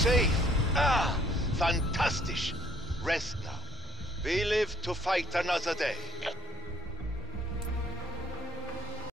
safe. Ah, fantastic. Rest now. We live to fight another day.